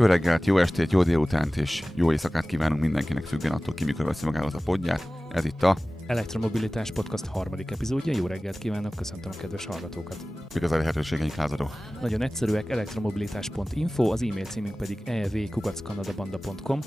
Jó reggelt, jó estét, jó délutánt és jó éjszakát kívánunk mindenkinek függően attól ki, mikor veszi magához a podját. Ez itt a Elektromobilitás Podcast harmadik epizódja. Jó reggelt kívánok, köszöntöm a kedves hallgatókat. Mik az a lehetőségeink lázadó? Nagyon egyszerűek, elektromobilitás.info, az e-mail címünk pedig evkukackanadabanda.com,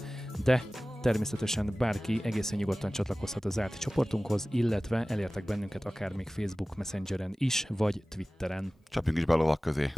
de természetesen bárki egészen nyugodtan csatlakozhat a zárt csoportunkhoz, illetve elértek bennünket akár még Facebook Messengeren is, vagy Twitteren. Csapjunk is be a lovak közé.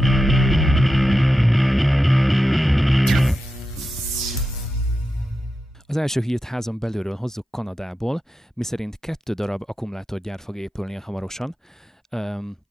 Az első hírt házon belülről hozzuk Kanadából, miszerint kettő darab akkumulátorgyár fog épülni hamarosan.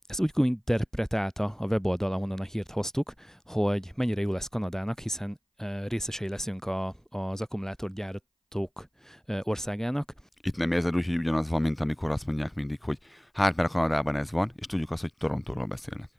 Ezt úgy interpretálta a weboldal, ahonnan a hírt hoztuk, hogy mennyire jó lesz Kanadának, hiszen részesei leszünk a, az akkumulátorgyártók országának. Itt nem érzed úgy, hogy ugyanaz van, mint amikor azt mondják mindig, hogy hát mert a Kanadában ez van, és tudjuk azt, hogy Torontóról beszélnek.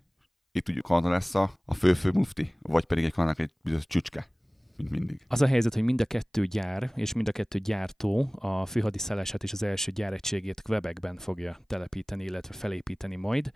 Itt tudjuk, Kanada lesz a, a fő-fő mufti, vagy pedig egy Kanadának egy bizonyos csücske mint mindig. Az a helyzet, hogy mind a kettő gyár és mind a kettő gyártó a főhadiszállását és az első gyáregységét Quebecben fogja telepíteni, illetve felépíteni majd.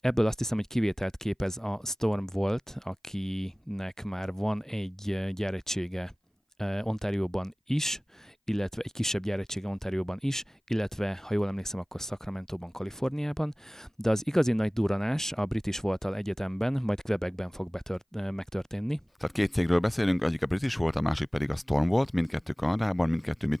Ebből azt hiszem, hogy kivételt képez a Storm Volt, akinek már van egy gyáregysége eh, Ontárióban is, illetve egy kisebb gyáretsége Ontárióban is, illetve, ha jól emlékszem, akkor Sacramento-ban, Kaliforniában, de az igazi nagy duranás a British Voltal egyetemben, majd Quebecben fog betört, megtörténni. Tehát két cégről beszélünk, egyik a British volt, a másik pedig a Storm volt, mindkettő Kanadában, mindkettő mit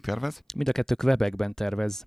tervez? Mind a kettő Quebecben tervez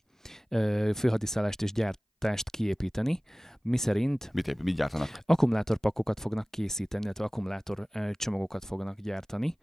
főhadiszállást és gyártást kiépíteni, mi szerint mit, épp, mit gyártanak? Akkumulátorpakokat fognak készíteni, illetve akkumulátor csomagokat fognak gyártani.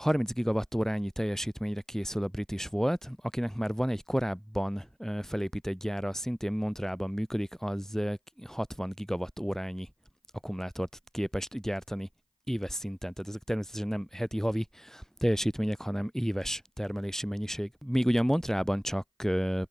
30 gigawattórányi teljesítményre készül a British volt, akinek már van egy korábban felépített gyára, szintén Montrealban működik, az 60 gigawattórányi akkumulátort képes gyártani éves szinten. Tehát ezek természetesen nem heti-havi teljesítmények, hanem éves termelési mennyiség. Míg ugyan Montrealban csak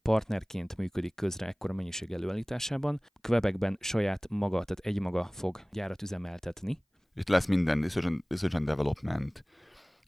partnerként működik közre ekkora mennyiség előállításában, Quebecben saját maga, tehát egy maga fog gyárat üzemeltetni. Itt lesz minden research and development,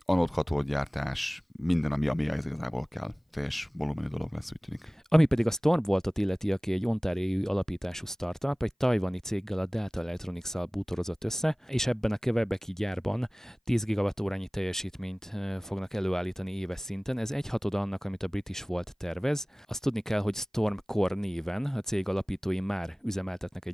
anodkatódgyártás, minden, ami, ami ez igazából kell. Teljes volumenű dolog lesz, úgy tűnik. Ami pedig a Stormvoltot illeti, aki egy ontáriai alapítású startup, egy tajvani céggel a Delta Electronics-szal bútorozott össze, és ebben a Quebeci gyárban 10 gigawattórányi teljesítményt fognak előállítani éves szinten. Ez egy hatoda annak, amit a British Volt tervez. Azt tudni kell, hogy Stormcore néven a cég alapítói már üzemeltetnek egy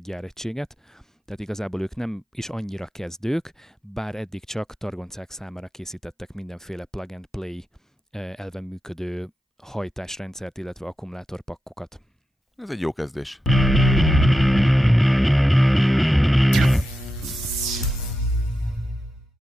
gyáregységet, tehát igazából ők nem is annyira kezdők, bár eddig csak targoncák számára készítettek mindenféle plug and play eh, elven működő hajtásrendszert, illetve akkumulátorpakkokat. Ez egy jó kezdés.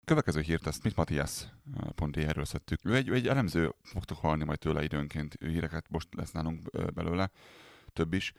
Következő hírt, ezt mit Matthias eh, pont erről szedtük. Ő egy, egy elemző, fogtok hallani majd tőle időnként híreket, most lesz nálunk eh, belőle, több is.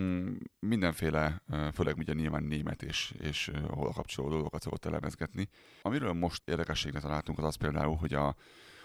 Mm, mindenféle, főleg ugye nyilván német és, és ahol kapcsolódó dolgokat szokott elemezgetni. Amiről most érdekességre találtunk, az az például, hogy a,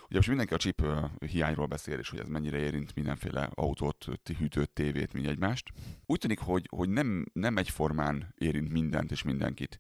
Ugye most mindenki a chip hiányról beszél, és hogy ez mennyire érint mindenféle autót, hűtőt, tévét, mind egymást. Úgy tűnik, hogy, hogy nem, nem egyformán érint mindent és mindenkit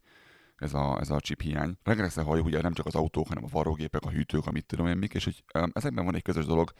ez a, ez a chip hiány. Rengeteg halljuk, ugye nem csak az autók, hanem a varrógépek, a hűtők, amit tudom én mik, és hogy ezekben van egy közös dolog,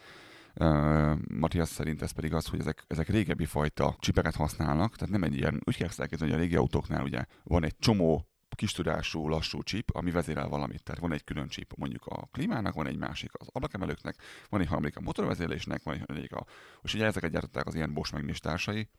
Uh, Matthias szerint ez pedig az, hogy ezek, ezek régebbi fajta csipeket használnak, tehát nem egy ilyen, úgy kell elképzelni, hogy a régi autóknál ugye van egy csomó kis tudású, lassú csip, ami vezérel valamit. Tehát van egy külön csip mondjuk a klímának, van egy másik az ablakemelőknek, van egy harmadik a motorvezérlésnek, van egy harmadik a... És ugye ezeket gyártották az ilyen Bosch meg társai,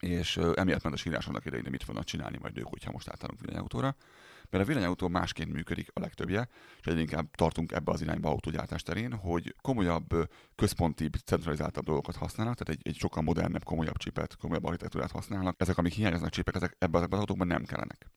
és emiatt ment a sírás annak idején, mit fognak csinálni majd ők, hogyha most átállunk villanyautóra mert a villanyautó másként működik a legtöbbje, és egyre inkább tartunk ebbe az irányba autógyártás terén, hogy komolyabb, központi, centralizáltabb dolgokat használnak, tehát egy, egy sokkal modernebb, komolyabb csipet, komolyabb architektúrát használnak. Ezek, amik hiányoznak csipek, ezek ebben az autókban nem kellenek.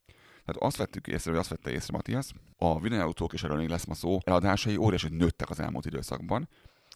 Tehát azt vettük észre, hogy azt vette észre Matthias, a villanyautók, és erről még lesz ma szó, eladásai óriási nőttek az elmúlt időszakban,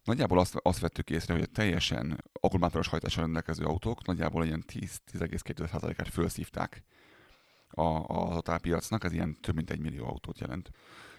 Nagyjából azt, azt vettük észre, hogy a teljesen akkumulátoros hajtással rendelkező autók nagyjából ilyen 10-10,2%-át felszívták a, a totálpiacnak, ez ilyen több mint egy millió autót jelent.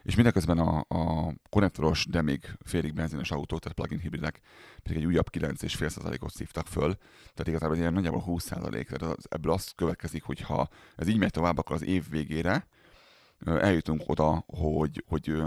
És mindeközben a, a konnektoros, de még félig benzines autók, tehát plug-in hibridek pedig egy újabb 9,5%-ot szívtak föl. Tehát igazából ilyen nagyjából 20%, tehát az, ebből azt következik, hogy ha ez így megy tovább, akkor az év végére eljutunk oda, hogy, hogy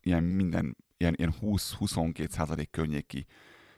ilyen minden, ilyen, ilyen 20-22% környéki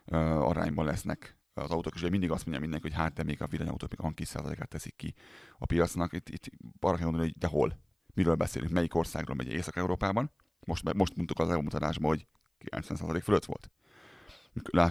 arányban lesznek az autók, és ugye mindig azt mondja mindenki, hogy hát de még a villanyautók még a kis százalékát teszik ki a piacnak. Itt, itt arra kell mondani, hogy de hol. miről beszélünk, melyik országról megy Észak-Európában. Most, most mondtuk az EU mutatásban, hogy 90% fölött volt.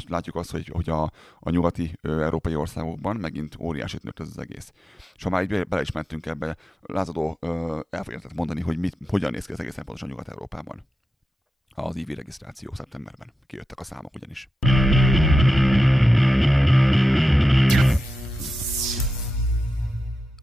Látjuk azt, hogy, hogy a, a nyugati ö, európai országokban megint óriási nőtt ez az egész. És ha már így bele is mentünk ebbe, lázadó el mondani, hogy mit, hogyan néz ki az egészen pontosan Nyugat-Európában. Az IV regisztráció szeptemberben. Kijöttek a számok ugyanis.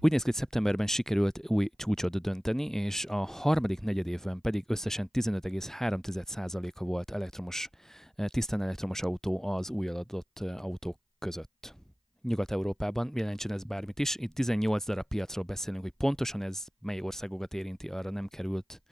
Úgy néz ki, hogy szeptemberben sikerült új csúcsot dönteni, és a harmadik negyedévben pedig összesen 15,3%-a volt elektromos, eh, tisztán elektromos autó az új adott eh, autók között. Nyugat-Európában, jelentsen ez bármit is. Itt 18 darab piacról beszélünk, hogy pontosan ez mely országokat érinti, arra nem került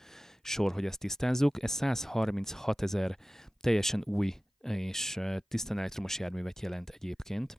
sor, hogy ezt tisztázzuk. Ez 136 ezer teljesen új és tisztán elektromos járművet jelent egyébként.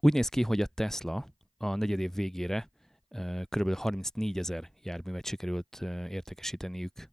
Úgy néz ki, hogy a Tesla a negyedév végére kb. 34 ezer járművet sikerült értékesíteniük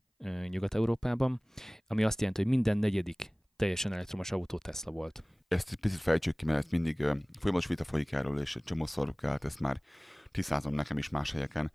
Nyugat-Európában, ami azt jelenti, hogy minden negyedik teljesen elektromos autó Tesla volt. Ezt egy picit fejtsük ki, mert mindig folyamatos vita folyik erről, és csomószor kellett ezt már tisztázom nekem is más helyeken.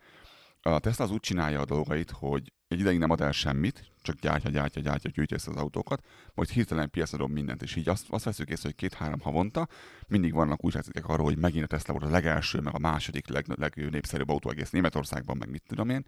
A Tesla az úgy csinálja a dolgait, hogy egy ideig nem ad el semmit, csak gyártja, gyártja, gyártja, gyűjtje ezt az autókat, majd hirtelen piacadom mindent, és így azt, azt veszük észre, hogy két-három havonta mindig vannak újságcikkek arról, hogy megint a Tesla volt a legelső, meg a második leg, legnépszerűbb autó egész Németországban, meg mit tudom én,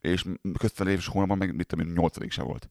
és közben hónapban meg mit tudom én, nyolcadik se volt.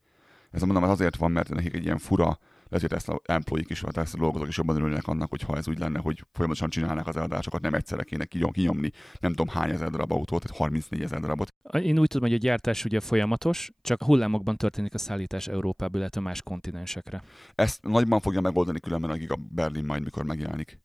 Ez mondom, az azért van, mert nekik egy ilyen fura lehet, hogy Tesla employik is, vagy Tesla dolgozók is jobban örülnek annak, hogyha ez úgy lenne, hogy folyamatosan csinálnak az eladásokat, nem egyszerre kéne kinyomni, nem tudom hány ezer darab autót, tehát 34 ezer darabot. Én úgy tudom, hogy a gyártás ugye folyamatos, csak a hullámokban történik a szállítás Európából, illetve más kontinensekre. Ezt nagyban fogja megoldani különben a Giga Berlin majd, mikor megjelenik.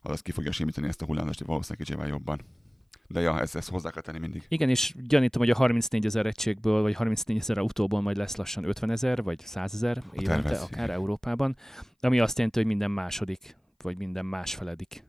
Az ki fogja simítani ezt a hullámozást valószínűleg kicsivel jobban. De ja, ezt, ezt hozzá kell tenni mindig. Igen, és gyanítom, hogy a 34 ezer egységből, vagy 34 ezer autóból majd lesz lassan 50 ezer, vagy 100 ezer évente, tervez, akár igen. Európában, ami azt jelenti, hogy minden második, vagy minden másfeledik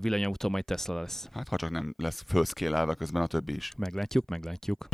villanyautó majd Tesla lesz. Hát ha csak nem lesz fölszkélelve közben a többi is. Meglátjuk, meglátjuk.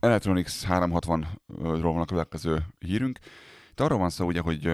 Electronics 360-ról van a következő hírünk. Itt arról van szó ugye, hogy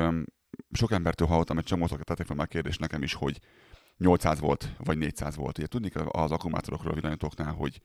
sok embertől hallottam egy csomót, tették fel már kérdés nekem is, hogy 800 volt, vagy 400 volt. Ugye tudni az akkumulátorokról a villanyautóknál, hogy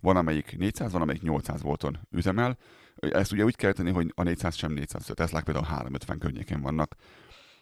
van amelyik 400, van amelyik 800 volton üzemel. Ezt ugye úgy kell tenni, hogy a 400 sem 400, a Teslák például 350 környékén vannak,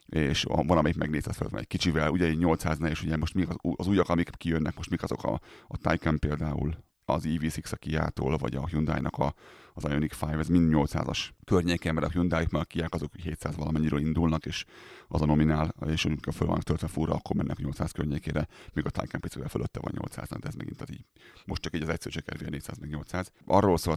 és van amelyik meg 400 fölött van egy kicsivel, ugye 800 ne, és ugye most mik az, az újak, amik kijönnek, most mik azok a, a Taycan például, az EV6 a Kia-tól, vagy a Hyundai-nak a, az Ioniq 5, ez mind 800-as környéken, mert a Hyundai-k, meg a Kia azok 700 valamennyiről indulnak, és az a nominál, és amikor föl van töltve fúra, akkor mennek 800 környékére, míg a Taycan picivel fölötte van 800, de ez megint tehát így, most csak így az egyszerű csak 400 meg 800. Arról szól a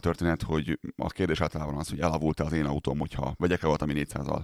történet, hogy a kérdés általában az, hogy elavult-e az én autóm, hogyha vegyek-e volt, ami 400-al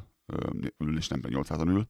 ül, és nem 800-an ül.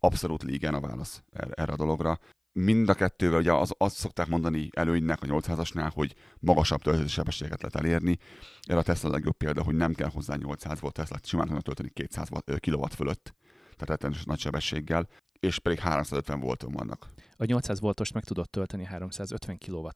Abszolút igen a válasz erre a dologra mind a kettővel, ugye az, azt szokták mondani előnynek a 800-asnál, hogy magasabb töltési sebességet lehet elérni. Erre a Tesla legjobb példa, hogy nem kell hozzá 800 volt Tesla, simán tudnak tölteni 200 kW fölött, tehát rettenetes nagy sebességgel, és pedig 350 volton vannak. A 800 voltost meg tudott tölteni 350 kw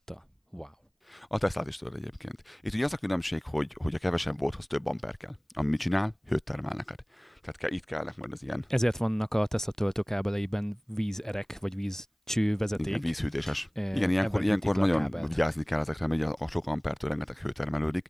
Wow. A Teslát is tudod egyébként. Itt ugye az a különbség, hogy, hogy a kevesebb volthoz több amper kell. Ami mit csinál? Hőt termel neked. Tehát kell, itt kellnek majd az ilyen. Ezért vannak a Tesla töltőkábeleiben vízerek, vagy vízcső vezeték. Igen, vízhűtéses. E, Igen, ilyenkor, ilyenkor nagyon vigyázni kell ezekre, mert a, a sok ampertől rengeteg hő termelődik,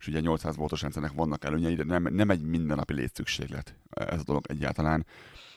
és ugye 800 voltos rendszernek vannak előnyei, de nem, nem egy mindennapi létszükséglet ez a dolog egyáltalán.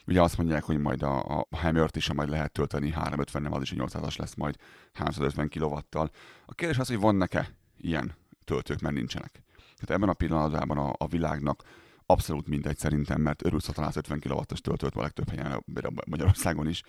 Ugye azt mondják, hogy majd a, a Hammert is majd lehet tölteni 350, nem az is 800-as lesz majd 350 kW-tal. A kérdés az, hogy vannak-e ilyen töltők, mert nincsenek. Tehát ebben a pillanatban a, a világnak abszolút mindegy szerintem, mert örülsz, ha találsz 50 kW-os töltőt a legtöbb helyen, Magyarországon is.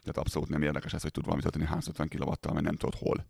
Tehát abszolút nem érdekes ez, hogy tud valamit tölteni 350 kW-tal, mert nem tudod hol.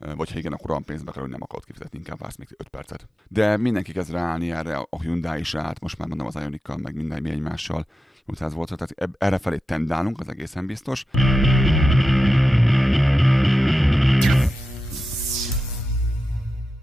Vagy ha igen, akkor olyan pénzbe kell, hogy nem akarod kifizetni, inkább vársz még 5 percet. De mindenki kezd ráállni erre, a Hyundai is ráállt, most már mondom az Ionikkal, meg minden mi egymással 800 volt, tehát erre felé tendálunk, az egészen biztos.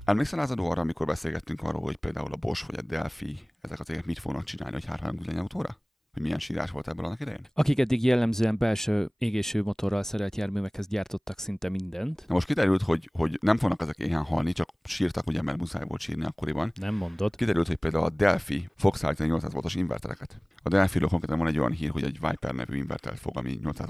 Emlékszel lázadó arra, amikor beszélgettünk arról, hogy például a Bosch vagy a Delphi, ezek az mit fognak csinálni, hogy hárhányú autóra? Hogy milyen sírás volt ebből annak idején. Akik eddig jellemzően belső égésű motorral szerelt járművekhez gyártottak szinte mindent. Na most kiderült, hogy, hogy nem fognak ezek éhen halni, csak sírtak, ugye, mert muszáj volt sírni akkoriban. Nem mondod. Kiderült, hogy például a Delphi fog szállítani 800 voltos invertereket. A Delphi-ről konkrétan van egy olyan hír, hogy egy Viper nevű invertert fog, ami 800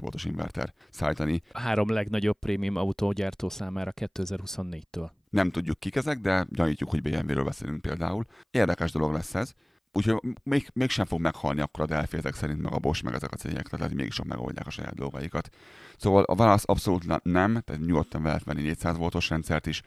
voltos inverter szállítani. A három legnagyobb prémium autógyártó számára 2024-től. Nem tudjuk kik ezek, de gyanítjuk, hogy BMW-ről beszélünk például. Érdekes dolog lesz ez. Úgyhogy még, mégsem fog meghalni akkor a Delphi ezek szerint, meg a Bosch, meg ezek a cégek, tehát lehet, mégisem megoldják a saját dolgaikat. Szóval a válasz abszolút nem, tehát nyugodtan lehet venni 400 voltos rendszert is,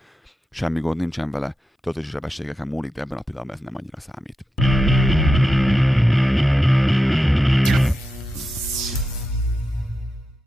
semmi gond nincsen vele, töltési sebességeken múlik, de ebben a pillanatban ez nem annyira számít.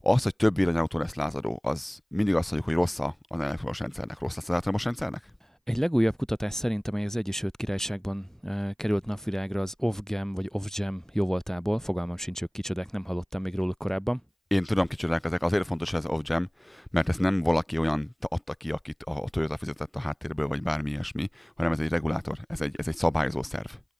Az, hogy több villanyautó lesz lázadó, az mindig azt mondjuk, hogy rossz az elektromos rendszernek, rossz lesz az elektromos rendszernek? Egy legújabb kutatás szerint, amely az Egyesült Királyságban e, került napvilágra, az Ofgem vagy Ofgem jóvoltából, fogalmam sincs, ők kicsodák, nem hallottam még róluk korábban. Én tudom kicsodák ezek, azért fontos ez Ofgem, mert ezt nem valaki olyan adta ki, akit a Toyota fizetett a háttérből, vagy bármi ilyesmi, hanem ez egy regulátor, ez egy, ez egy szabályozó szerv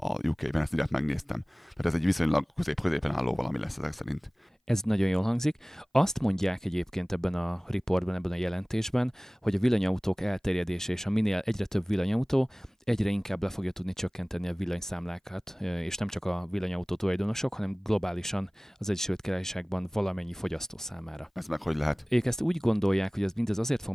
a UK-ben, ezt direkt megnéztem. Tehát ez egy viszonylag közép, középen álló valami lesz ezek szerint. Ez nagyon jól hangzik. Azt mondják egyébként ebben a riportban, ebben a jelentésben, hogy a villanyautók elterjedése és a minél egyre több villanyautó egyre inkább le fogja tudni csökkenteni a villanyszámlákat, és nem csak a villanyautó tulajdonosok, hanem globálisan az Egyesült Királyságban valamennyi fogyasztó számára. Ez meg hogy lehet? Ők ezt úgy gondolják, hogy ez mindez azért fog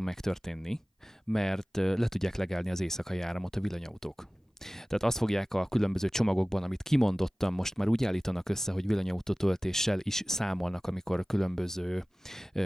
megtörténni, mert le tudják legelni az éjszakai áramot a villanyautók. Tehát azt fogják a különböző csomagokban, amit kimondottam, most már úgy állítanak össze, hogy villanyautó töltéssel is számolnak, amikor különböző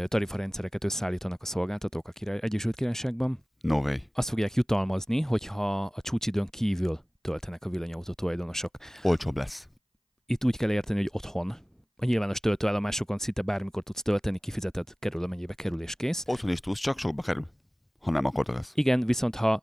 tarifarendszereket összeállítanak a szolgáltatók a király, Egyesült Királyságban. No way. Azt fogják jutalmazni, hogyha a csúcsidőn kívül töltenek a villanyautó tulajdonosok. Olcsóbb lesz. Itt úgy kell érteni, hogy otthon, a nyilvános töltőállomásokon szinte bármikor tudsz tölteni, kifizeted, kerül amennyibe kerül és kész. Otthon is tudsz, csak sokba kerül. Ha nem, akkor lesz. Igen, viszont ha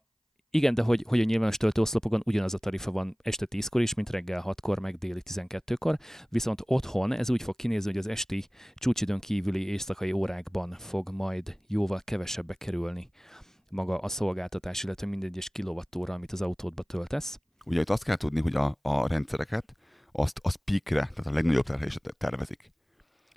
igen, de hogy, hogy a nyilvános töltőoszlopokon ugyanaz a tarifa van este 10-kor is, mint reggel 6-kor, meg déli 12-kor, viszont otthon ez úgy fog kinézni, hogy az esti csúcsidőn kívüli éjszakai órákban fog majd jóval kevesebbe kerülni maga a szolgáltatás, illetve mindegyes kilovattóra, amit az autódba töltesz. Ugye itt azt kell tudni, hogy a, a rendszereket azt, az peakre, tehát a legnagyobb terhelésre tervezik.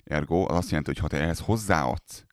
Ergo az azt jelenti, hogy ha te ehhez hozzáadsz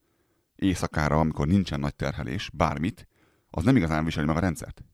éjszakára, amikor nincsen nagy terhelés, bármit, az nem igazán viseli meg a rendszert.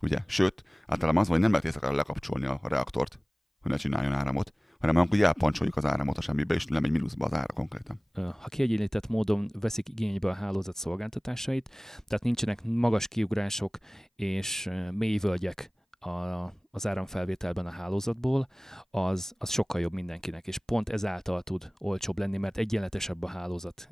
Ugye? Sőt, általában az, hogy nem lehet éjszakára lekapcsolni a reaktort, hogy ne csináljon áramot, hanem amikor elpancsoljuk az áramot a semmibe, és lemegy mínuszba az ára konkrétan. Ha kiegyenlített módon veszik igénybe a hálózat szolgáltatásait, tehát nincsenek magas kiugrások és mély völgyek a, az áramfelvételben a hálózatból, az, az sokkal jobb mindenkinek, és pont ezáltal tud olcsóbb lenni, mert egyenletesebb a hálózat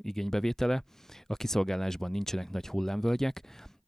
igénybevétele, a kiszolgálásban nincsenek nagy hullámvölgyek,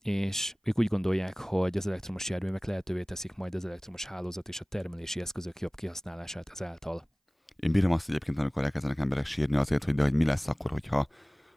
és ők úgy gondolják, hogy az elektromos járművek lehetővé teszik majd az elektromos hálózat és a termelési eszközök jobb kihasználását ezáltal. Én bírom azt egyébként, amikor elkezdenek emberek sírni azért, hogy de hogy mi lesz akkor, hogyha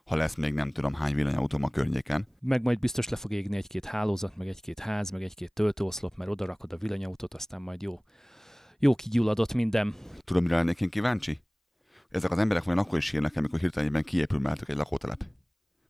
ha lesz még nem tudom hány villanyautóm a környéken. Meg majd biztos le fog égni egy-két hálózat, meg egy-két ház, meg egy-két töltőoszlop, mert oda rakod a villanyautót, aztán majd jó, jó kigyulladott minden. Tudom, mire lennék én kíváncsi? Ezek az emberek vajon akkor is sírnak, amikor hirtelenében kiépül mellettük egy lakótelep.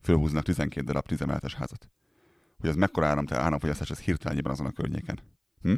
Fölhúznak 12 darab 10 házat hogy az mekkora áram, áramfogyasztás ez hirtelenjében azon a környéken. Hm?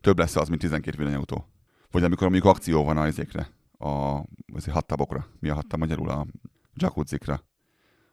Több lesz az, mint 12 villanyautó. Vagy amikor mondjuk akció van a izékre, a hattabokra, mi a hatta magyarul, a jacuzzikra,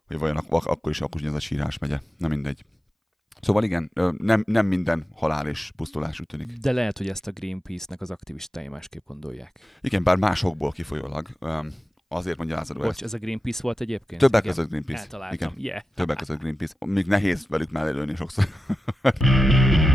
hogy vajon ak- akkor is akkor is ez a sírás megye. Nem mindegy. Szóval igen, nem, nem minden halál és pusztulás úgy tűnik. De lehet, hogy ezt a Greenpeace-nek az aktivistái másképp gondolják. Igen, bár másokból kifolyólag azért mondja Lázaro Bocs, ezt. ez a Greenpeace volt egyébként? Többek között Greenpeace. Eltaláltam. Igen. Yeah. Többek között Greenpeace. Még nehéz velük mellélőni sokszor.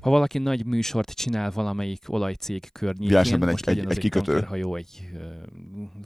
Ha valaki nagy műsort csinál valamelyik olajcég környékén, most egy, egy, egy kikötő. hajó, egy uh,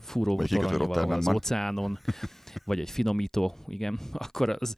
fúró valahol az óceánon, vagy egy finomító, igen, akkor az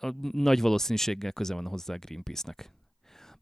a nagy valószínűséggel köze van hozzá a Greenpeace-nek.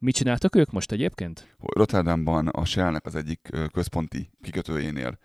Mit csináltak ők most egyébként? Rotterdamban a Shell-nek az egyik központi kikötőjénél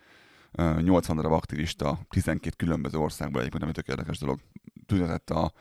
80 darab aktivista 12 különböző országból egyébként, ami tök érdekes dolog, tüntetett a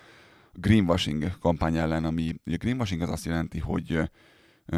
greenwashing kampány ellen, ami a greenwashing az azt jelenti, hogy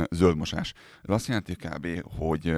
zöldmosás. Ez azt jelenti kb., hogy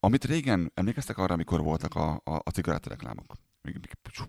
amit régen, emlékeztek arra, amikor voltak a, a, a cigarettareklámok? Még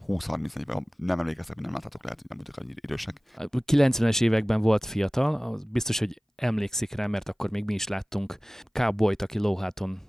20-30 éve, nem emlékeztek, hogy nem láthatok, lehet, hogy nem voltak annyira idősek. A 90-es években volt fiatal, az biztos, hogy emlékszik rá, mert akkor még mi is láttunk cowboyt, aki lóháton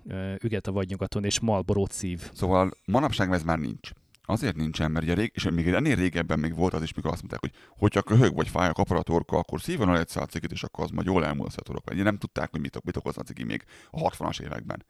üget a vadnyugaton, és Malborot szív. Szóval manapság ez már nincs. Azért nincsen, mert ugye rég, és még ennél régebben még volt az is, mikor azt mondták, hogy hogyha köhög vagy fáj a kaparatorka, akkor szívon a egy cikit, és akkor az majd jól elmúlsz a torok. nem tudták, hogy mit, mit okoz a cigi még a 60-as években.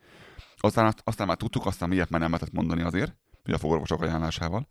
Aztán, aztán már tudtuk, aztán miért már nem lehetett mondani azért, hogy a fogorvosok ajánlásával.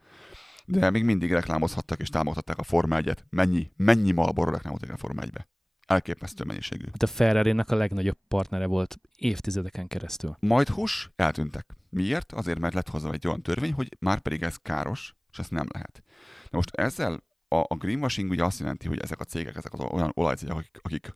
De még mindig reklámozhattak és támogatták a Forma 1 Mennyi, mennyi Marlboro reklámot a Forma 1-be? Elképesztő mennyiségű. Hát a ferrari a legnagyobb partnere volt évtizedeken keresztül. Majd hús eltűntek. Miért? Azért, mert lett hozzá egy olyan törvény, hogy már pedig ez káros, és ezt nem lehet. Na most ezzel a, a greenwashing ugye azt jelenti, hogy ezek a cégek, ezek az olyan olajcégek, akik, akik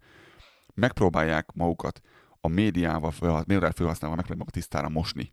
megpróbálják magukat a médiával, médiával felhasználva megpróbálják tisztára mosni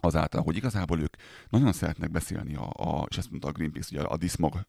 azáltal, hogy igazából ők nagyon szeretnek beszélni, a, a, és ezt mondta a Greenpeace, ugye a Dismog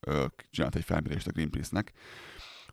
csinált egy felmérést a Greenpeace-nek,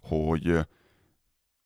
hogy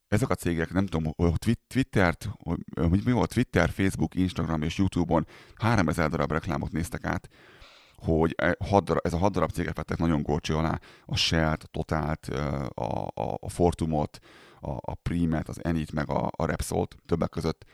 ezek a cégek, nem tudom, hogy Twittert, hogy mi volt, Twitter, Facebook, Instagram és YouTube-on 3000 darab reklámot néztek át, hogy e, ez a hat darab cégek vettek nagyon górcső alá a Shell-t, a Totalt, a, a, a Fortumot, a, a Primet, az Enit, meg a, a Repsolt többek között,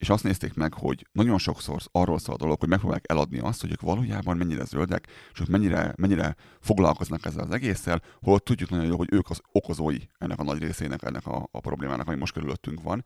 és azt nézték meg, hogy nagyon sokszor arról szól a dolog, hogy megpróbálják eladni azt, hogy ők valójában mennyire zöldek, és ők mennyire, mennyire foglalkoznak ezzel az egésszel, hol tudjuk nagyon jól, hogy ők az okozói ennek a nagy részének, ennek a, a problémának, ami most körülöttünk van.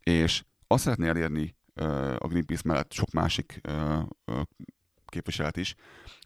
És azt szeretné elérni a Greenpeace mellett sok másik uh, képviselet is,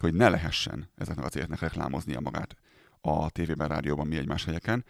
hogy ne lehessen ezeknek a cégeknek reklámoznia magát a tévében, rádióban, mi egymás helyeken,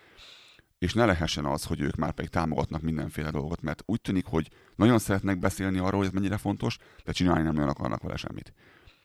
és ne lehessen az, hogy ők már pedig támogatnak mindenféle dolgot, mert úgy tűnik, hogy nagyon szeretnek beszélni arról, hogy ez mennyire fontos, de csinálni nem nagyon akarnak vele semmit.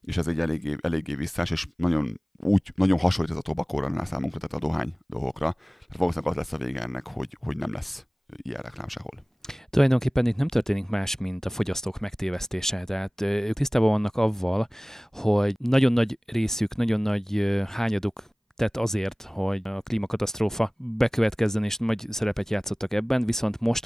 És ez egy eléggé, eléggé visszás, és nagyon, úgy, nagyon hasonlít ez a tobakóra számunkra, tehát a dohány dolgokra. Tehát valószínűleg az lesz a vége ennek, hogy, hogy nem lesz ilyen reklám sehol. Tulajdonképpen itt nem történik más, mint a fogyasztók megtévesztése. Tehát ők tisztában vannak avval, hogy nagyon nagy részük, nagyon nagy hányaduk tett azért, hogy a klímakatasztrófa bekövetkezzen, és nagy szerepet játszottak ebben, viszont most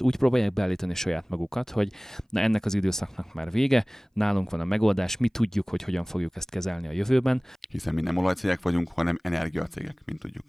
úgy próbálják beállítani saját magukat, hogy na ennek az időszaknak már vége, nálunk van a megoldás, mi tudjuk, hogy hogyan fogjuk ezt kezelni a jövőben. Hiszen mi nem olajcégek vagyunk, hanem energiacégek, mint tudjuk.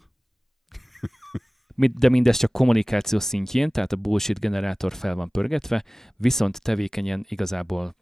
de mindez csak kommunikáció szintjén, tehát a bullshit generátor fel van pörgetve, viszont tevékenyen igazából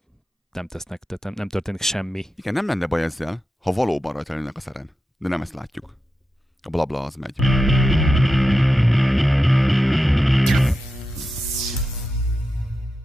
nem tesznek, tehát nem, nem történik semmi. Igen, nem lenne baj ezzel, ha valóban rajta a szeren. De nem ezt látjuk. A blabla az megy.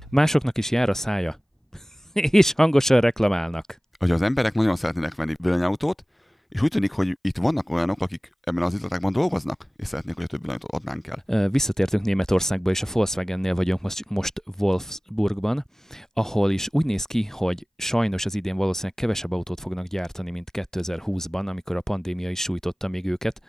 Másoknak is jár a szája, és hangosan reklamálnak. Hogy az emberek nagyon szeretnének venni villanyautót, és úgy tűnik, hogy itt vannak olyanok, akik ebben az üzletekben dolgoznak, és szeretnék, hogy a többi lantot adnánk el. Visszatértünk Németországba, és a Volkswagennél vagyunk most, most Wolfsburgban, ahol is úgy néz ki, hogy sajnos az idén valószínűleg kevesebb autót fognak gyártani, mint 2020-ban, amikor a pandémia is sújtotta még őket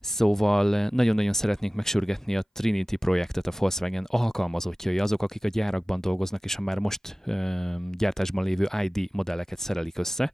Szóval eh, nagyon-nagyon szeretnénk megsürgetni a Trinity projektet, a Volkswagen alkalmazottjai, azok, akik a gyárakban dolgoznak, és a már most ö, gyártásban lévő ID modelleket szerelik össze,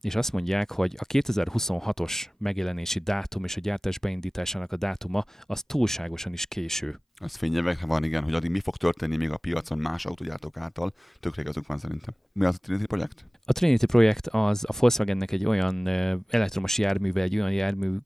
és azt mondják, hogy a 2026-os megjelenési dátum és a gyártás beindításának a dátuma az túlságosan is késő. Az fényevek van, igen, hogy addig mi fog történni még a piacon más autógyártók által. Tökre igazuk van szerintem. Mi az a Trinity projekt? A Trinity projekt az a Volkswagennek egy olyan elektromos járműve, egy olyan jármű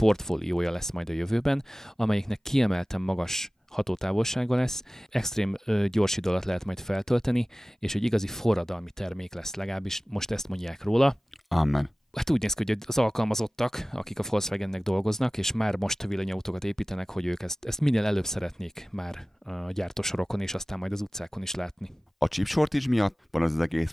portfóliója lesz majd a jövőben, amelyiknek kiemelten magas hatótávolsága lesz, extrém ö, gyors idő alatt lehet majd feltölteni, és egy igazi forradalmi termék lesz, legalábbis most ezt mondják róla. Amen hát úgy néz ki, hogy az alkalmazottak, akik a Volkswagennek dolgoznak, és már most villanyautókat építenek, hogy ők ezt, ezt minél előbb szeretnék már a gyártósorokon, és aztán majd az utcákon is látni. A chip shortage miatt van ez az egész,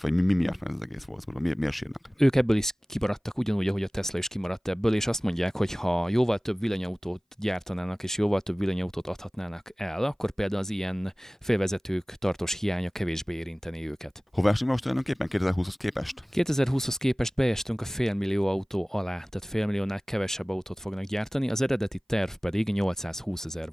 vagy mi, mi miatt van ez az egész Wolfsburgban? Miért, miért sírnak? Ők ebből is kimaradtak, ugyanúgy, ahogy a Tesla is kimaradt ebből, és azt mondják, hogy ha jóval több villanyautót gyártanának, és jóval több villanyautót adhatnának el, akkor például az ilyen félvezetők tartós hiánya kevésbé érinteni őket. Hová esünk most tulajdonképpen 2020-hoz képest? 2020-hoz képest beestünk a fél félmillió autó alá, tehát félmilliónál kevesebb autót fognak gyártani, az eredeti terv pedig 820 ezer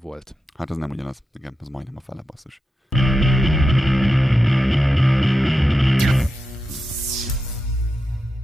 volt. Hát az nem ugyanaz, igen, az majdnem a fele basszus.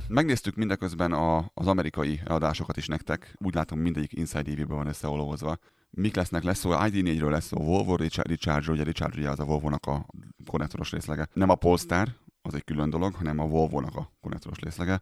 Megnéztük mindeközben a, az amerikai adásokat is nektek. Úgy látom, mindegyik Inside EV-ben van összeolózva. Mik lesznek? Lesz szó, ID4-ről lesz szó, Volvo Recharge, ugye Recharge ugye az a Volvo-nak a konnektoros részlege. Nem a Polestar, az egy külön dolog, hanem a Volvo-nak a konnektoros részlege.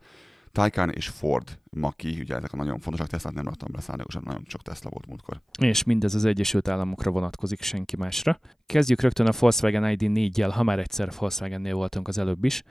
Taycan és Ford Maki, ugye ezek a nagyon fontosak, Tesla nem raktam be szándékosan, nagyon csak Tesla volt múltkor. És mindez az Egyesült Államokra vonatkozik, senki másra. Kezdjük rögtön a Volkswagen ID4-jel, ha már egyszer Volkswagennél voltunk az előbb is.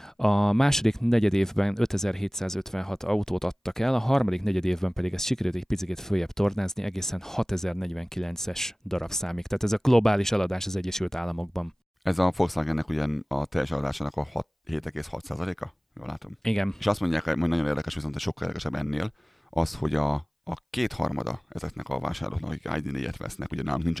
A második negyed évben 5756 autót adtak el, a harmadik negyed évben pedig ezt sikerült egy picit följebb tornázni, egészen 6049-es darabszámig. Tehát ez a globális eladás az Egyesült Államokban. Ez a Volkswagennek ugyan a teljes eladásának a 7,6%-a, jól látom. Igen. És azt mondják, hogy nagyon érdekes, viszont sokkal érdekesebb ennél, az, hogy a, a kétharmada ezeknek a vásárlóknak, akik ID4-et vesznek, ugye nálunk nincs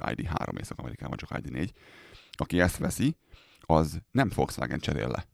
ID3 Észak-Amerikában, csak ID4, aki ezt veszi, az nem Volkswagen cserél le,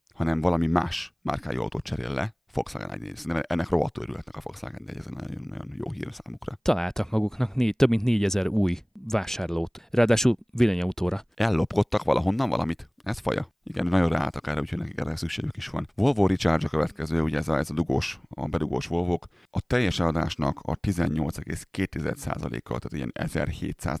hanem valami más márkájú autót cserél le, Volkswagen ID4. Szerintem ennek rohadtul örülhetnek a Volkswagen, de ez egy nagyon, nagyon jó hír számukra. Találtak maguknak né- több mint 4000 új vásárlót, ráadásul villanyautóra. Ellopkodtak valahonnan valamit? Ez faja. Igen, nagyon ráálltak erre, úgyhogy nekik erre szükségük is van. Volvo Recharge a következő, ugye ez a, ez a dugós, a bedugós Volvok. A teljes eladásnak a 18,2%-a, tehát ilyen 1700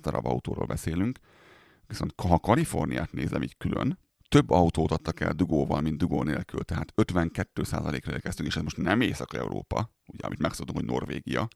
darab autóról beszélünk. Viszont ha Kaliforniát nézem így külön, több autót adtak el dugóval, mint dugó nélkül, tehát 52%-ra érkeztünk, és ez most nem Észak-Európa, ugye, amit megszoktunk, hogy Norvégia,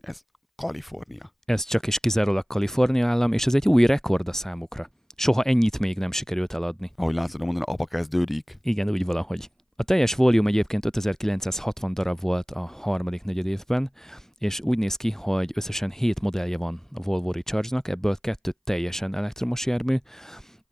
ez Kalifornia. Ez csak is kizárólag Kalifornia állam, és ez egy új rekord a számukra. Soha ennyit még nem sikerült eladni. Ahogy látszod, mondani, apa kezdődik. Igen, úgy valahogy. A teljes volume egyébként 5960 darab volt a harmadik negyed évben, és úgy néz ki, hogy összesen 7 modellje van a Volvo Recharge-nak, ebből kettő teljesen elektromos jármű,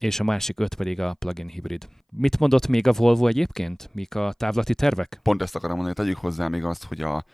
és a másik öt pedig a plug-in hibrid. Mit mondott még a Volvo egyébként? Mik a távlati tervek? Pont ezt akarom mondani, tegyük hozzá még azt, hogy a,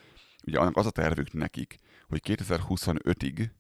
ugye annak az a tervük nekik, hogy 2025-ig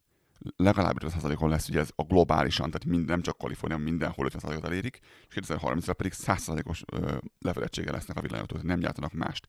legalább 50%-on lesz ugye ez a globálisan, tehát mind, nem csak Kalifornia, mindenhol 50%-ot elérik, és 2030-ra pedig 100%-os lefedettsége lesznek a villanyautók, nem gyártanak mást.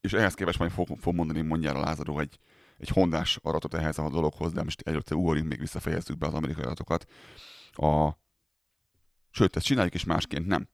És ehhez képest majd fog, fog mondani mondjára lázadó egy, egy hondás adatot ehhez a dologhoz, de most előtte ugorjunk, még visszafejezzük be az amerikai adatokat. A, sőt, ezt csináljuk is másként, nem.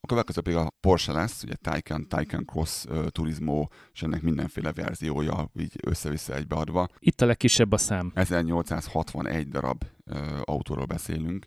A következő pedig a Porsche lesz, ugye Taycan, Taycan Cross uh, Turismo, és ennek mindenféle verziója így össze-vissza egybeadva. Itt a legkisebb a szám. 1861 darab uh, autóról beszélünk,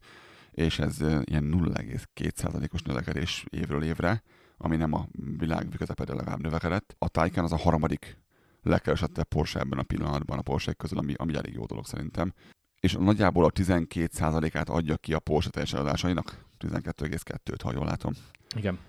és ez uh, ilyen 0,2%-os növekedés évről évre, ami nem a világ közepede legalább növekedett. A Taycan az a harmadik legkeresettebb Porsche ebben a pillanatban a Porsche közül, ami, ami elég jó dolog szerintem. És nagyjából a 12%-át adja ki a Porsche teljes eladásainak, 12,2-t, ha jól látom. Igen.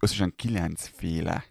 Összesen kilencféle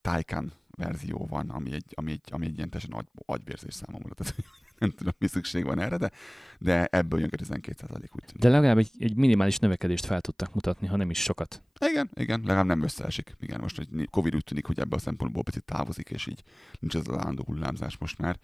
Taycan verzió van, ami egy, ami egy, ami egy ilyen teljesen agy, agyvérzés számomra. Tehát nem tudom, mi szükség van erre, de, de ebből jön a 12 úgy tűnik. De legalább egy, egy minimális növekedést fel tudtak mutatni, ha nem is sokat. Igen, igen, legalább nem összeesik. Igen, most hogy Covid úgy tűnik, hogy ebből a szempontból picit távozik, és így nincs ez az állandó hullámzás most már.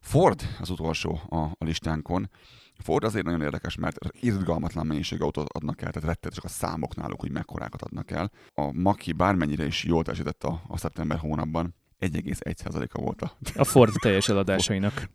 Ford az utolsó a, a listánkon. Ford azért nagyon érdekes, mert irgalmatlan mennyiség autót adnak el, tehát rettet csak a számok náluk, hogy mekkorákat adnak el. A Maki bármennyire is jól teljesített a, a szeptember hónapban, 1,1%-a volt a... A Ford teljes eladásainak.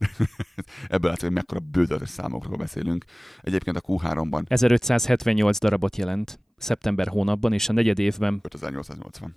Ebből lehet, hogy mekkora bőtöletes számokról beszélünk. Egyébként a Q3-ban... 1578 darabot jelent szeptember hónapban, és a negyed évben... 5880.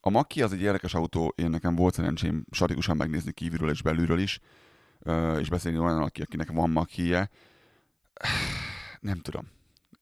A Maki az egy érdekes autó, én nekem volt szerencsém statikusan megnézni kívülről és belülről is, és beszélni olyan, akinek van Makie. Nem tudom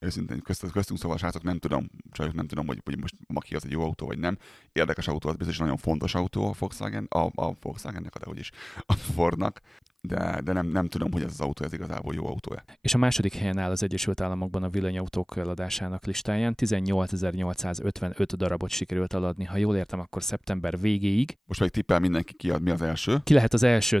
őszintén köztünk, köztünk szóval srácok, nem tudom, csak nem tudom, hogy, hogy most Maki az egy jó autó, vagy nem. Érdekes autó, az biztos nagyon fontos autó a Volkswagen, a, a Volkswagennek, de hogy is a Fordnak, de, de nem, nem tudom, hogy ez az autó ez igazából jó autója. És a második helyen áll az Egyesült Államokban a villanyautók eladásának listáján. 18.855 darabot sikerült eladni, ha jól értem, akkor szeptember végéig. Most meg tippel mindenki ki, mi az első? Ki lehet az első?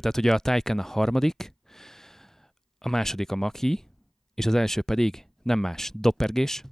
Tehát ugye a Taycan a harmadik, a második a Maki, és az első pedig nem más, doppergés.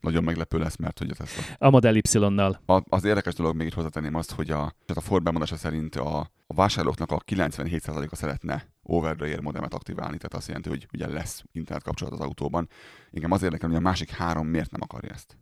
Nagyon meglepő lesz, mert hogy a Tesla. A Model Y-nal. A, az érdekes dolog még itt hozzátenném azt, hogy a, a Ford bemondása szerint a, a vásárlóknak a 97%-a szeretne over the air modemet aktiválni, tehát azt jelenti, hogy ugye lesz internet kapcsolat az autóban. Engem az érdekel, hogy a másik három miért nem akarja ezt.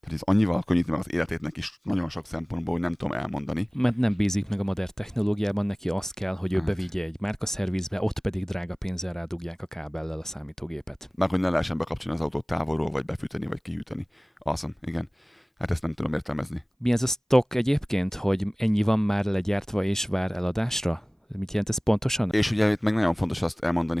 Tehát ez annyival könnyíti meg az életét is nagyon sok szempontból, hogy nem tudom elmondani. Mert nem bízik meg a modern technológiában, neki azt kell, hogy ő hát. bevigye egy márkaszervizbe, ott pedig drága pénzzel rádugják a kábellel a számítógépet. Meg hogy ne lehessen bekapcsolni az autót távolról, vagy befűteni, vagy kihűteni. Awesome, igen. Hát ezt nem tudom értelmezni. Mi ez a stock egyébként, hogy ennyi van már legyártva és vár eladásra? Mit jelent ez pontosan? És ugye itt meg nagyon fontos azt elmondani,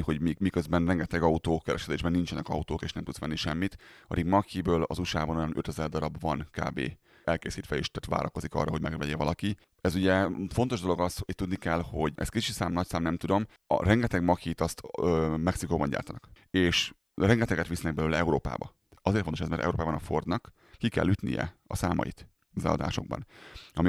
hogy miközben rengeteg autókereskedésben nincsenek autók, és nem tudsz venni semmit, addig Makiből az USA-ban olyan 5000 darab van kb elkészítve is, tehát várakozik arra, hogy megvegye valaki. Ez ugye fontos dolog az, hogy tudni kell, hogy ez kicsi szám, nagy szám, nem tudom, a rengeteg makit azt ö, Mexikóban gyártanak. És rengeteget visznek belőle Európába. Azért fontos ez, mert Európában a Fordnak ki kell ütnie a számait az adásokban. Ami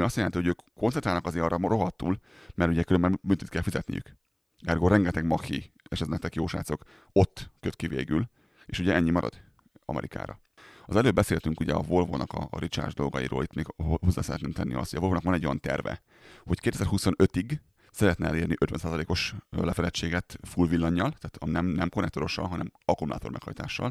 azt jelenti, hogy ők koncentrálnak azért arra rohadtul, mert ugye különben büntet kell fizetniük. Ergo rengeteg maki, és ez nektek jó srácok, ott köt ki végül, és ugye ennyi marad Amerikára. Az előbb beszéltünk ugye a Volvo-nak a, a Richards dolgairól, itt még hozzá szeretném tenni azt, hogy a Volvo-nak van egy olyan terve, hogy 2025-ig szeretne elérni 50%-os lefedettséget full villanyjal, tehát nem, nem konnektorossal, hanem akkumulátor meghajtással,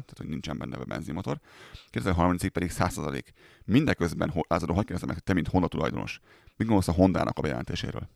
tehát hogy nincsen benne a benzinmotor. 2030-ig pedig 100%. Mindeközben, lázadó, hogy kérdezem meg, te mint Honda tulajdonos, mit gondolsz a Hondának a bejelentéséről?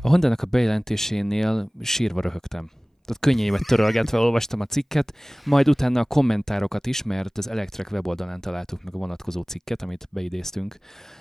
A Hondának a bejelentésénél sírva röhögtem tehát könnyeimet törölgetve olvastam a cikket, majd utána a kommentárokat is, mert az Electrek weboldalán találtuk meg a vonatkozó cikket, amit beidéztünk,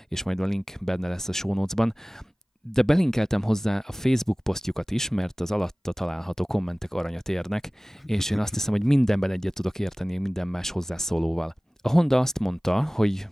és majd a link benne lesz a show notes-ban. De belinkeltem hozzá a Facebook posztjukat is, mert az alatta található kommentek aranyat érnek, és én azt hiszem, hogy mindenben egyet tudok érteni minden más hozzászólóval. A Honda azt mondta, hogy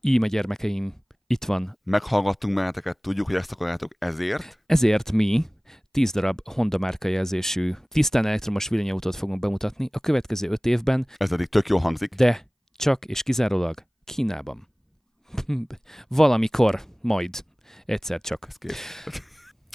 íme gyermekeim, itt van. Meghallgattunk meheteket, tudjuk, hogy ezt akarjátok ezért. Ezért mi, 10 darab Honda márka jelzésű tisztán elektromos villanyautót fogunk bemutatni a következő 5 évben. Ez eddig tök jó hangzik. De csak és kizárólag Kínában. Valamikor, majd. Egyszer csak. Ez kész.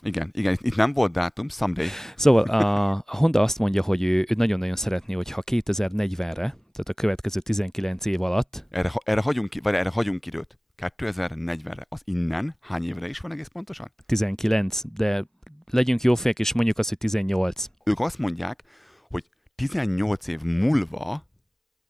Igen, igen, itt nem volt dátum, someday. Szóval a, Honda azt mondja, hogy ő, ő nagyon-nagyon szeretné, hogyha 2040-re, tehát a következő 19 év alatt... Erre, erre hagyunk, ki, vagy erre hagyunk időt. 2040-re. Az innen hány évre is van egész pontosan? 19, de legyünk jó fejek, és mondjuk azt, hogy 18. Ők azt mondják, hogy 18 év múlva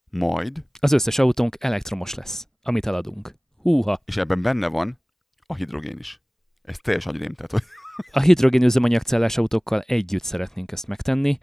majd... Az összes autónk elektromos lesz, amit eladunk. Húha! És ebben benne van a hidrogén is. Ez teljes agyrém, tehát hogy... A hidrogén üzemanyagcellás autókkal együtt szeretnénk ezt megtenni,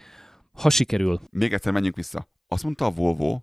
ha sikerül. Még egyszer menjünk vissza. Azt mondta a Volvo,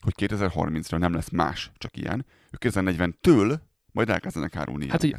hogy 2030-ra nem lesz más, csak ilyen. Ők 2040-től majd elkezdenek árulni Hát, hogy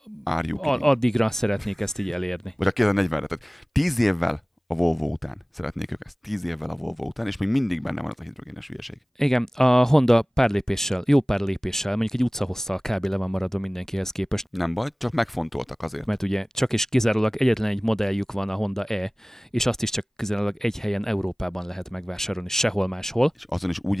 Árjuk. addigra szeretnék ezt így elérni. Vagy a 2040-re. Tehát 10 évvel a Volvo után. Szeretnék ők ezt. Tíz évvel a Volvo után, és még mindig benne van az a hidrogénes hülyeség. Igen, a Honda pár lépéssel, jó pár lépéssel, mondjuk egy utcahosszal kb. le van maradva mindenkihez képest. Nem baj, csak megfontoltak azért. Mert ugye csak és kizárólag egyetlen egy modelljük van a Honda E, és azt is csak kizárólag egy helyen Európában lehet megvásárolni, sehol máshol. És azon is úgy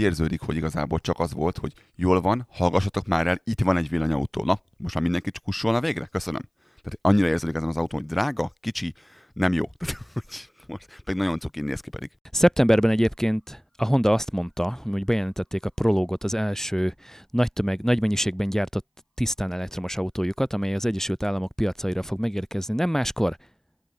érződik, hogy igazából csak az volt, hogy jól van, hallgassatok már el, itt van egy villanyautó. Na, most már mindenki kussolna végre? Köszönöm. Tehát annyira érződik ezen az autó, hogy drága, kicsi, nem jó. most, pedig nagyon cukin néz ki pedig. Szeptemberben egyébként a Honda azt mondta, hogy bejelentették a Prologot, az első nagy tömeg, nagy mennyiségben gyártott tisztán elektromos autójukat, amely az Egyesült Államok piacaira fog megérkezni. Nem máskor,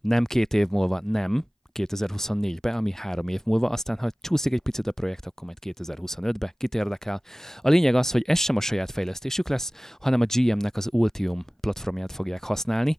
nem két év múlva, nem, 2024-be, ami három év múlva, aztán ha csúszik egy picit a projekt, akkor majd 2025-be, kit érdekel. A lényeg az, hogy ez sem a saját fejlesztésük lesz, hanem a GM-nek az Ultium platformját fogják használni,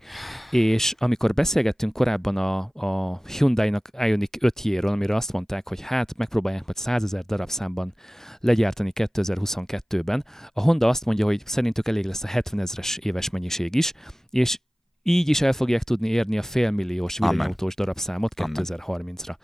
és amikor beszélgettünk korábban a, a Hyundai-nak Ioniq 5 amire azt mondták, hogy hát megpróbálják majd 100 ezer darabszámban legyártani 2022-ben, a Honda azt mondja, hogy szerintük elég lesz a 70 ezres éves mennyiség is, és így is el fogják tudni érni a félmilliós villanyautós darabszámot 2030-ra.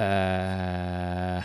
Uh,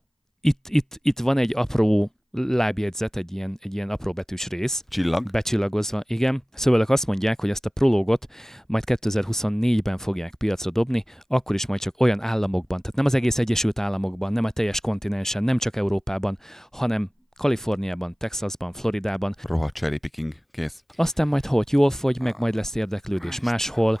itt, itt, itt van egy apró lábjegyzet, egy ilyen, egy ilyen apró betűs rész. Csillag. Becsillagozva, igen. Szóval azt mondják, hogy ezt a prologot majd 2024-ben fogják piacra dobni, akkor is majd csak olyan államokban, tehát nem az egész Egyesült Államokban, nem a teljes kontinensen, nem csak Európában, hanem Kaliforniában, Texasban, Floridában. Rohadt cherry picking, kész. Aztán majd hogy jól fogy, meg majd lesz érdeklődés máshol,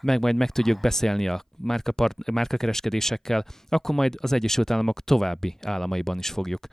meg majd meg tudjuk beszélni a márkapart, márkakereskedésekkel, akkor majd az Egyesült Államok további államaiban is fogjuk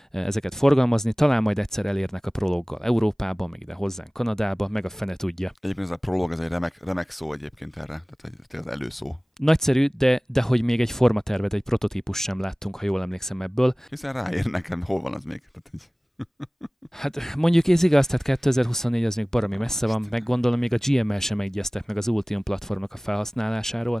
ezeket forgalmazni, talán majd egyszer elérnek a prologgal Európába, meg ide hozzánk Kanadába, meg a fene tudja. Egyébként ez a prolog, ez egy remek, remek szó egyébként erre, tehát az előszó. Nagyszerű, de, de hogy még egy formatervet, egy prototípus sem láttunk, ha jól emlékszem ebből. Hiszen ráér nekem, hol van az még. Tehát, egy... Hát mondjuk ez igaz, tehát 2024 az még baromi messze van, meg gondolom még a GML sem egyeztek meg az Ultium platformnak a felhasználásáról,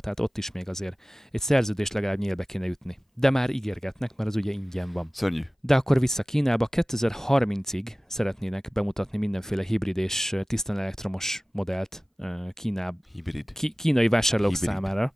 tehát ott is még azért egy szerződést legalább nyílbe kéne ütni. De már ígérgetnek, mert az ugye ingyen van. Szörnyű. De akkor vissza Kínába, 2030-ig szeretnének bemutatni mindenféle hibrid és tisztán elektromos modellt Kínába, Hibrid. ki, kínai vásárlók Hibrid. számára.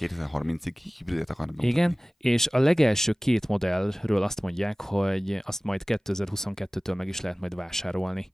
2030-ig hibridet akarnak Igen, bemutatni. és a legelső két modellről azt mondják, hogy azt majd 2022-től meg is lehet majd vásárolni.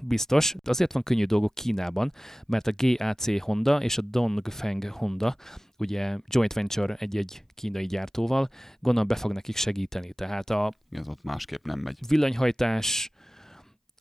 Biztos. Azért van könnyű dolgok Kínában, mert a GAC Honda és a Dongfeng Honda, ugye joint venture egy-egy kínai gyártóval, gondolom be fog nekik segíteni. Tehát a Igen, az ott másképp nem megy. villanyhajtás,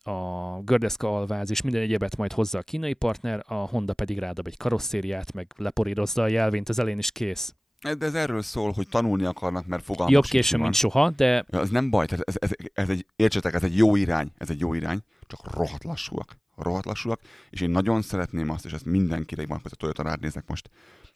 a gördeszka alváz és minden egyebet majd hozza a kínai partner, a Honda pedig rádob egy karosszériát, meg leporírozza a jelvényt az elén is kész. De ez erről szól, hogy tanulni akarnak, mert fogalmuk Jobb későn, mi mint soha, de Ja, Ez nem baj, tehát ez, ez, ez, egy, értsetek, ez egy jó irány, ez egy jó irány, csak rohadt lassúak. Rohadt lassúak, és én nagyon szeretném azt, és ezt mindenkire van, hogy a Toyota rád nézek most,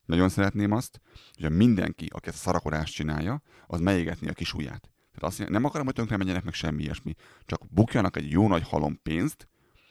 nagyon szeretném azt, hogy a mindenki, aki ezt a szarakodást csinálja, az meégetni a kis ujját. Tehát azt nem akarom, hogy tönkre menjenek meg semmi ilyesmi, csak bukjanak egy jó nagy halom pénzt,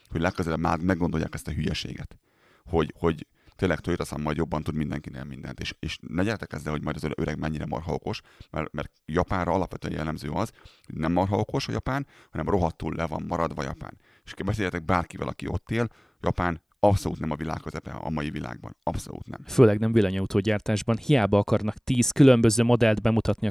hogy legközelebb már meggondolják ezt a hülyeséget. Hogy, hogy tényleg Toyota szám majd jobban tud mindenkinél mindent. És, és ne gyertek ezzel, hogy majd az öreg mennyire marha okos, mert, mert Japánra alapvetően jellemző az, hogy nem marha okos a Japán, hanem rohadtul le van maradva Japán. És beszéljetek bárkivel, aki ott él, Japán abszolút nem a világ közepe a mai világban. Abszolút nem. főleg nem villanyautógyártásban, hiába akarnak 10 különböző modellt bemutatni a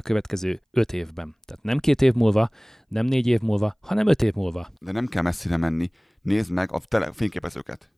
következő 5 évben. Tehát nem két év múlva, nem négy év múlva, hanem 5 év múlva. De nem kell messzire menni. Nézd meg a tele, fényképezőket.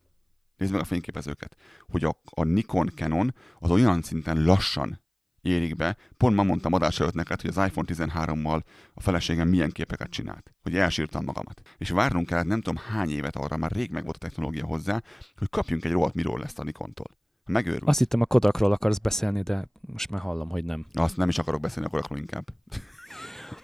Nézd meg a fényképezőket. Hogy a, a Nikon Canon az olyan szinten lassan érik be. Pont ma mondtam adás előtt neked, hogy az iPhone 13-mal a feleségem milyen képeket csinált. Hogy elsírtam magamat. És várnunk kellett nem tudom hány évet arra, már rég meg volt a technológia hozzá, hogy kapjunk egy rohadt mirror lesz a Nikontól. Megőrül. Azt hittem a Kodakról akarsz beszélni, de most már hallom, hogy nem. Azt nem is akarok beszélni, akkor akkor inkább.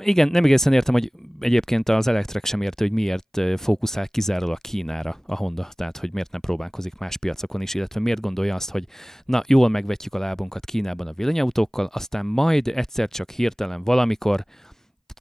Igen, nem egészen értem, hogy egyébként az Electrek sem érte, hogy miért fókuszál kizárólag Kínára a Honda, tehát hogy miért nem próbálkozik más piacokon is, illetve miért gondolja azt, hogy na, jól megvetjük a lábunkat Kínában a villanyautókkal, aztán majd egyszer csak hirtelen valamikor,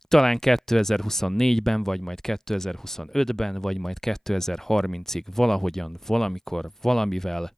talán 2024-ben, vagy majd 2025-ben, vagy majd 2030-ig valahogyan, valamikor, valamivel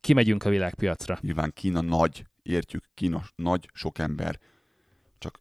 kimegyünk a világpiacra. Nyilván Kína nagy, értjük, Kína nagy, sok ember. Csak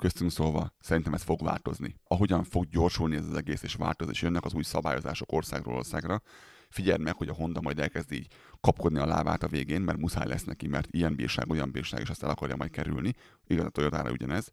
köztünk szólva, szerintem ez fog változni. Ahogyan fog gyorsulni ez az egész, és változni, és jönnek az új szabályozások országról országra, figyeld meg, hogy a Honda majd elkezdi így kapkodni a lábát a végén, mert muszáj lesz neki, mert ilyen bírság, olyan bírság, és azt el akarja majd kerülni. Igaz, a Toyotára ugyanez.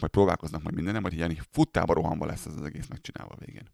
Majd próbálkoznak majd mindenem, majd ilyen futtába rohanva lesz ez az egész megcsinálva a végén.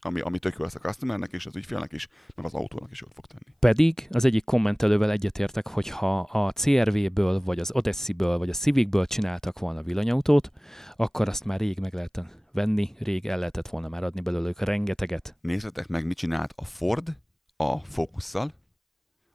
Ami, ami tök jó lesz a customernek és az ügyfélnek is, meg az autónak is jót fog tenni. Pedig az egyik kommentelővel egyetértek, hogy ha a CRV-ből, vagy az Odyssey-ből, vagy a Civic-ből csináltak volna villanyautót, akkor azt már rég meg lehetne venni, rég el lehetett volna már adni belőlük rengeteget. Nézzetek meg, mit csinált a Ford a Focusszal,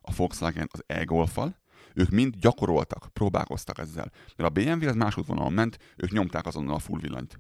a Volkswagen az e-Golfal, ők mind gyakoroltak, próbálkoztak ezzel. Mert a BMW az más útvonalon ment, ők nyomták azonnal a full villanyt.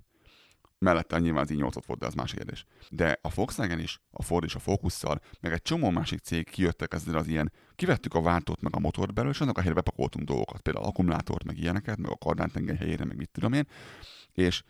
Mellette nyilván az i 8 volt, de az más kérdés. De a Volkswagen is, a Ford is a Focusszal, meg egy csomó másik cég kijöttek ezzel az ilyen, kivettük a váltót meg a motort belőle, és annak a helyre bepakoltunk dolgokat, például akkumulátort, meg ilyeneket, meg a kardántengely helyére, meg mit tudom én, és,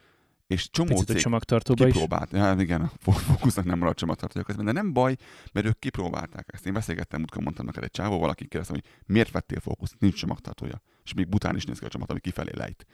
és csomó Picit a cég csomagtartóba is. kipróbált. Ja, igen, a fókusznak nem maradt csomagtartója közben, de nem baj, mert ők kipróbálták ezt. Én beszélgettem, múltkor mondtam neked egy csávó, valaki kérdezte, hogy miért vettél fókuszt, nincs csomagtartója. És még bután is néz ki a csomag, ami kifelé lejt.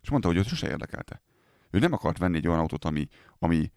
És mondta, hogy őt sose érdekelte. Ő nem akart venni egy olyan autót, ami, ami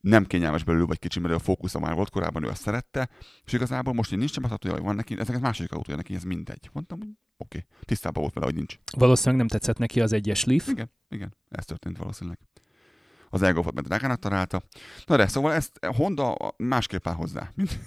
nem kényelmes belül, vagy kicsi, mert a fókusza már volt korábban, ő azt szerette, és igazából most, hogy nincs csomagtartója, vagy van neki, ezek második autója, neki ez mindegy. Mondtam, hogy oké, okay. tisztában volt vele, hogy nincs. Valószínűleg nem tetszett neki az egyes Leaf. Igen, igen, ez történt valószínűleg. Az elgófot meg drágának találta. Na de, szóval ezt Honda másképp áll hozzá, mint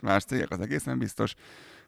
más cégek, az egészen biztos.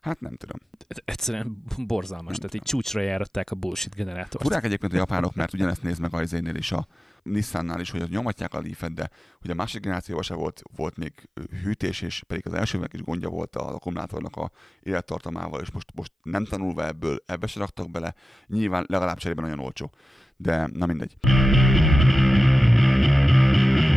Hát nem tudom. Egyszerűen borzalmas, Nem tehát így csúcsra járatták a bullshit generátort. Furák egyébként a japánok, mert ugyanezt néz meg a izénél is, a Nissannál is, hogy nyomatják a leaf de ugye a másik generációban se volt, volt még hűtés, és pedig az elsőnek is gondja volt az akkumulátornak a élettartamával, és most, most nem tanulva ebből, ebbe se raktak bele, nyilván legalább cserében nagyon olcsó. De na mindegy.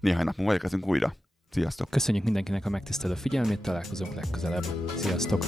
Néhány nap múlva érkezünk újra. Sziasztok! Köszönjük mindenkinek a megtisztelő figyelmét, találkozunk legközelebb. Sziasztok!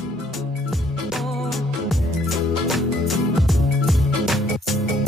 Thank